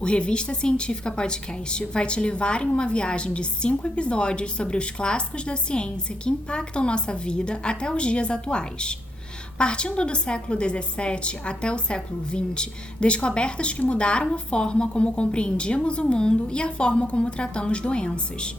O Revista Científica Podcast vai te levar em uma viagem de cinco episódios sobre os clássicos da ciência que impactam nossa vida até os dias atuais. Partindo do século XVII até o século XX, descobertas que mudaram a forma como compreendíamos o mundo e a forma como tratamos doenças.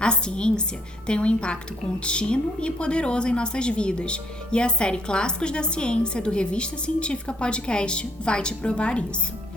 A ciência tem um impacto contínuo e poderoso em nossas vidas, e a série Clássicos da Ciência do Revista Científica Podcast vai te provar isso.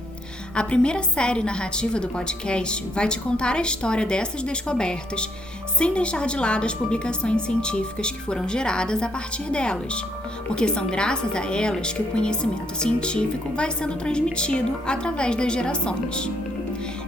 A primeira série narrativa do podcast vai te contar a história dessas descobertas, sem deixar de lado as publicações científicas que foram geradas a partir delas, porque são graças a elas que o conhecimento científico vai sendo transmitido através das gerações.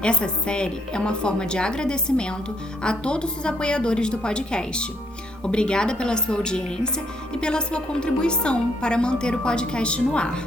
Essa série é uma forma de agradecimento a todos os apoiadores do podcast. Obrigada pela sua audiência e pela sua contribuição para manter o podcast no ar.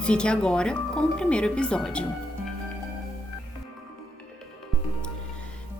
Fique agora com o primeiro episódio.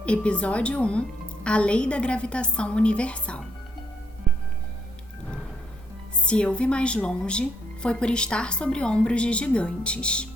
Episódio 1 A Lei da Gravitação Universal. Se eu vi mais longe, foi por estar sobre ombros de gigantes.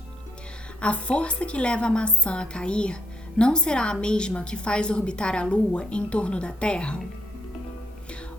A força que leva a maçã a cair não será a mesma que faz orbitar a Lua em torno da Terra?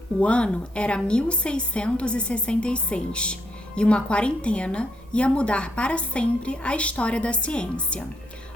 O ano era 1666 e uma quarentena ia mudar para sempre a história da ciência,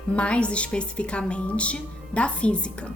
mais especificamente da física.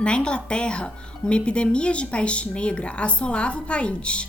Na Inglaterra, uma epidemia de peste negra assolava o país.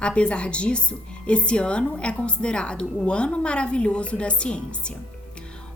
Apesar disso, esse ano é considerado o ano maravilhoso da ciência.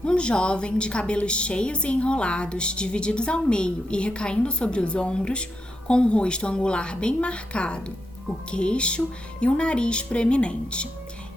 Um jovem de cabelos cheios e enrolados, divididos ao meio e recaindo sobre os ombros, com um rosto angular bem marcado, o queixo e um nariz proeminente.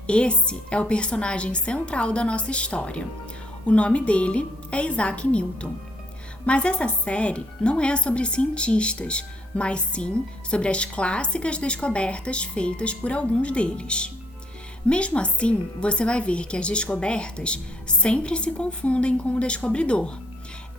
Esse é o personagem central da nossa história. O nome dele é Isaac Newton. Mas essa série não é sobre cientistas, mas sim sobre as clássicas descobertas feitas por alguns deles. Mesmo assim, você vai ver que as descobertas sempre se confundem com o descobridor.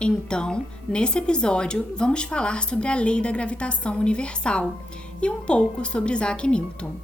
Então, nesse episódio, vamos falar sobre a lei da gravitação universal e um pouco sobre Isaac Newton.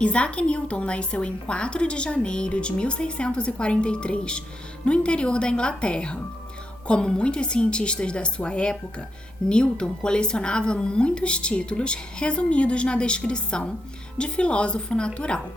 Isaac Newton nasceu em 4 de janeiro de 1643, no interior da Inglaterra. Como muitos cientistas da sua época, Newton colecionava muitos títulos resumidos na descrição de filósofo natural.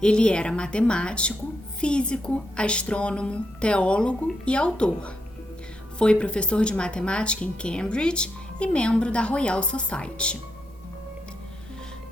Ele era matemático, físico, astrônomo, teólogo e autor. Foi professor de matemática em Cambridge e membro da Royal Society.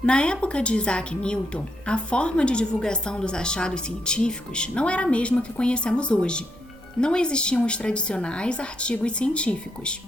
Na época de Isaac Newton, a forma de divulgação dos achados científicos não era a mesma que conhecemos hoje não existiam os tradicionais artigos científicos.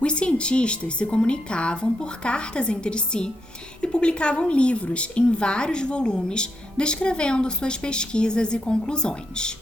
Os cientistas se comunicavam por cartas entre si e publicavam livros em vários volumes descrevendo suas pesquisas e conclusões.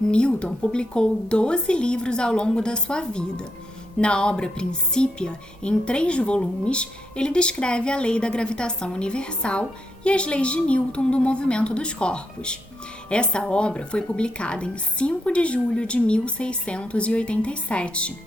Newton publicou 12 livros ao longo da sua vida. Na obra Principia, em três volumes, ele descreve a lei da gravitação universal e as leis de Newton do movimento dos corpos. Essa obra foi publicada em 5 de julho de 1687.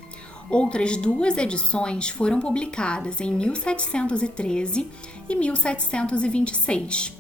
Outras duas edições foram publicadas em 1713 e 1726.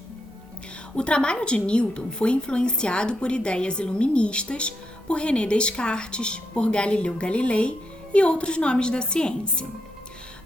O trabalho de Newton foi influenciado por ideias iluministas, por René Descartes, por Galileu Galilei e outros nomes da ciência.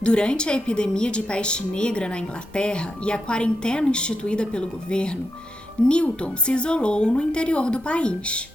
Durante a epidemia de peste negra na Inglaterra e a quarentena instituída pelo governo, Newton se isolou no interior do país.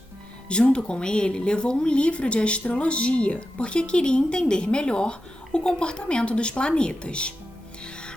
Junto com ele, levou um livro de astrologia, porque queria entender melhor o comportamento dos planetas.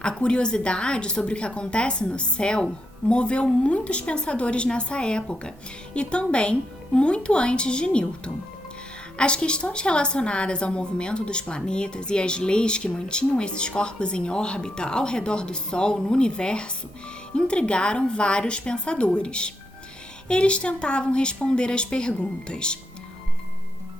A curiosidade sobre o que acontece no céu moveu muitos pensadores nessa época e também muito antes de Newton. As questões relacionadas ao movimento dos planetas e as leis que mantinham esses corpos em órbita ao redor do Sol no universo intrigaram vários pensadores. Eles tentavam responder às perguntas: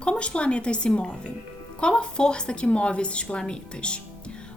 Como os planetas se movem? Qual a força que move esses planetas?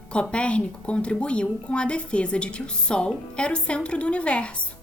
Copérnico contribuiu com a defesa de que o Sol era o centro do universo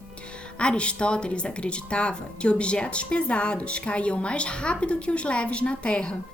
Aristóteles acreditava que objetos pesados caíam mais rápido que os leves na Terra.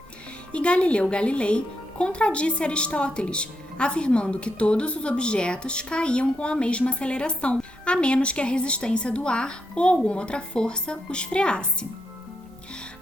E Galileu Galilei contradisse Aristóteles, afirmando que todos os objetos caíam com a mesma aceleração, a menos que a resistência do ar ou alguma outra força os freasse.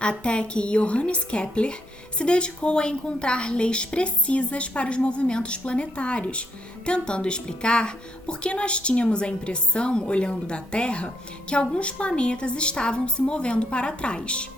Até que Johannes Kepler se dedicou a encontrar leis precisas para os movimentos planetários, tentando explicar por que nós tínhamos a impressão, olhando da Terra, que alguns planetas estavam se movendo para trás.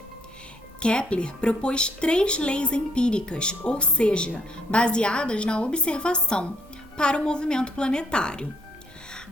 Kepler propôs três leis empíricas, ou seja, baseadas na observação, para o movimento planetário.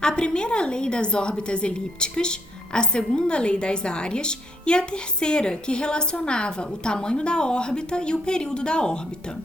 A primeira lei das órbitas elípticas, a segunda lei das áreas e a terceira, que relacionava o tamanho da órbita e o período da órbita.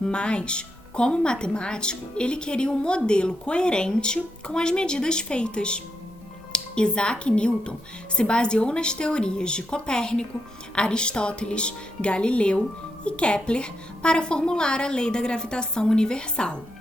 Mas, como matemático, ele queria um modelo coerente com as medidas feitas. Isaac Newton se baseou nas teorias de Copérnico, Aristóteles, Galileu e Kepler para formular a lei da gravitação universal.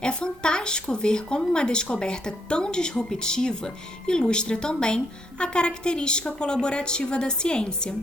É fantástico ver como uma descoberta tão disruptiva ilustra também a característica colaborativa da ciência.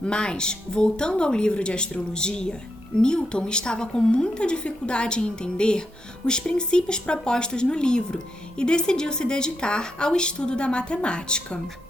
Mas, voltando ao livro de astrologia, Newton estava com muita dificuldade em entender os princípios propostos no livro e decidiu se dedicar ao estudo da matemática.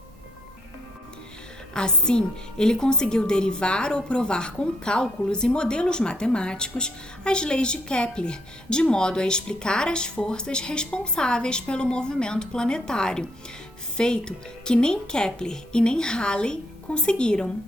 Assim, ele conseguiu derivar ou provar com cálculos e modelos matemáticos as leis de Kepler, de modo a explicar as forças responsáveis pelo movimento planetário, feito que nem Kepler e nem Halley conseguiram.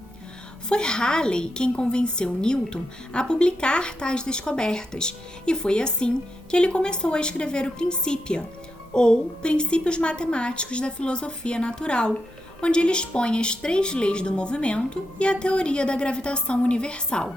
Foi Halley quem convenceu Newton a publicar tais descobertas, e foi assim que ele começou a escrever o Principia, ou Princípios Matemáticos da Filosofia Natural, onde ele expõe as três leis do movimento e a teoria da gravitação universal.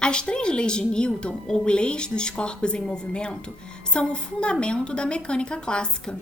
As três leis de Newton, ou leis dos corpos em movimento, são o fundamento da mecânica clássica.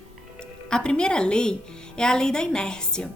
A primeira lei é a lei da inércia,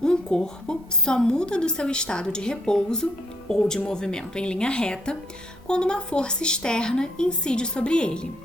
um corpo só muda do seu estado de repouso ou de movimento em linha reta quando uma força externa incide sobre ele.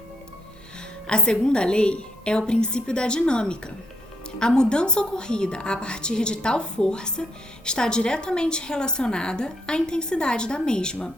A segunda lei é o princípio da dinâmica. A mudança ocorrida a partir de tal força está diretamente relacionada à intensidade da mesma.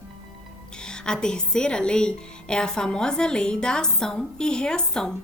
A terceira lei é a famosa lei da ação e reação.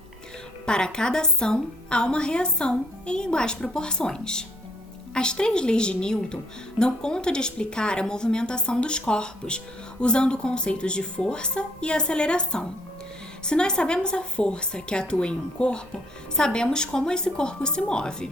Para cada ação, há uma reação em iguais proporções. As três leis de Newton dão conta de explicar a movimentação dos corpos, usando conceitos de força e aceleração. Se nós sabemos a força que atua em um corpo, sabemos como esse corpo se move.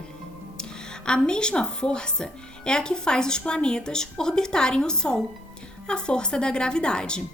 A mesma força é a que faz os planetas orbitarem o Sol, a força da gravidade.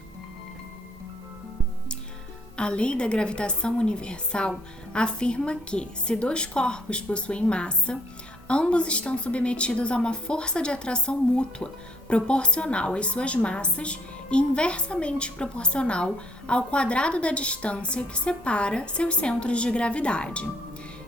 A lei da gravitação universal afirma que, se dois corpos possuem massa, ambos estão submetidos a uma força de atração mútua, proporcional às suas massas inversamente proporcional ao quadrado da distância que separa seus centros de gravidade.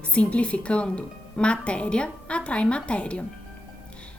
Simplificando, matéria atrai matéria.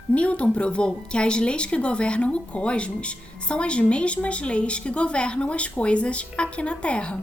Newton provou que as leis que governam o cosmos são as mesmas leis que governam as coisas aqui na Terra.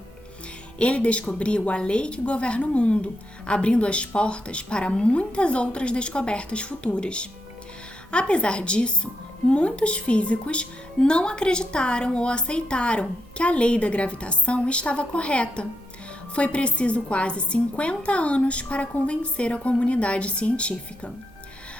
Ele descobriu a lei que governa o mundo, abrindo as portas para muitas outras descobertas futuras. Apesar disso, muitos físicos não acreditaram ou aceitaram que a lei da gravitação estava correta. Foi preciso quase 50 anos para convencer a comunidade científica.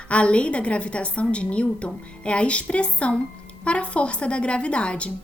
A lei da gravitação de Newton é a expressão para a força da gravidade.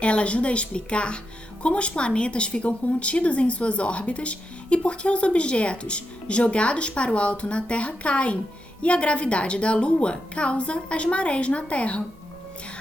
Ela ajuda a explicar como os planetas ficam contidos em suas órbitas e por que os objetos jogados para o alto na Terra caem e a gravidade da Lua causa as marés na Terra.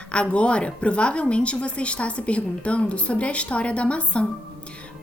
Agora, provavelmente você está se perguntando sobre a história da maçã.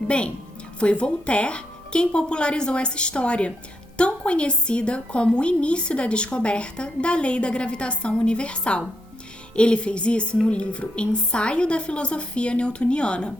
Bem, foi Voltaire quem popularizou essa história, tão conhecida como o início da descoberta da lei da gravitação universal. Ele fez isso no livro Ensaio da Filosofia Newtoniana.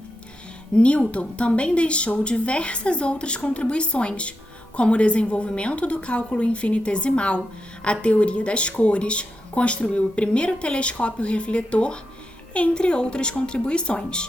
Newton também deixou diversas outras contribuições, como o desenvolvimento do cálculo infinitesimal, a teoria das cores, construiu o primeiro telescópio refletor, entre outras contribuições.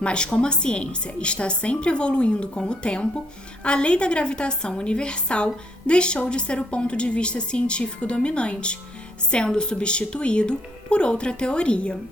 Mas como a ciência está sempre evoluindo com o tempo, a lei da gravitação universal deixou de ser o ponto de vista científico dominante, sendo substituído por outra teoria.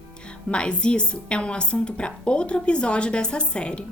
Mas isso é um assunto para outro episódio dessa série.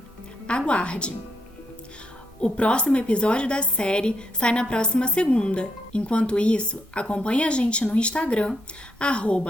Aguarde! O próximo episódio da série sai na próxima segunda. Enquanto isso, acompanhe a gente no Instagram,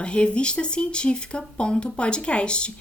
revistacientifica.podcast.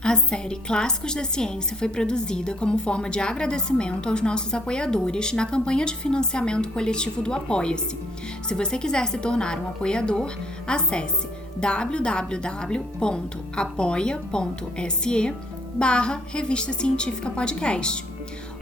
A série Clássicos da Ciência foi produzida como forma de agradecimento aos nossos apoiadores na campanha de financiamento coletivo do Apoia-se. Se você quiser se tornar um apoiador, acesse www.apoia.se barra Revista Científica Podcast.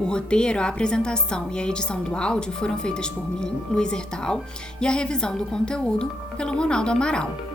O roteiro, a apresentação e a edição do áudio foram feitas por mim, Luiz Hertal, e a revisão do conteúdo pelo Ronaldo Amaral.